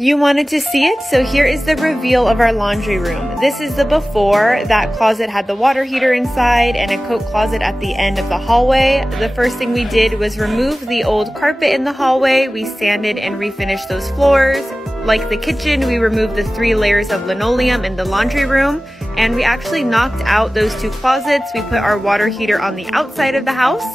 You wanted to see it? So here is the reveal of our laundry room. This is the before. That closet had the water heater inside and a coat closet at the end of the hallway. The first thing we did was remove the old carpet in the hallway. We sanded and refinished those floors. Like the kitchen, we removed the three layers of linoleum in the laundry room and we actually knocked out those two closets. We put our water heater on the outside of the house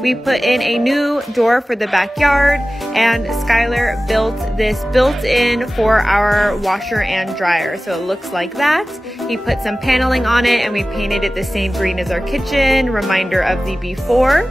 we put in a new door for the backyard and Skylar built this built-in for our washer and dryer. So it looks like that. He put some paneling on it and we painted it the same green as our kitchen, reminder of the before.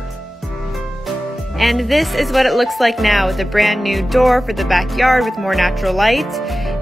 And this is what it looks like now with a brand new door for the backyard with more natural light.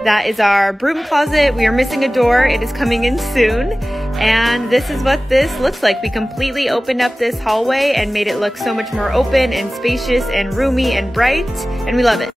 That is our broom closet. We are missing a door. It is coming in soon. And this is what this looks like. We completely opened up this hallway and made it look so much more open and spacious and roomy and bright. And we love it.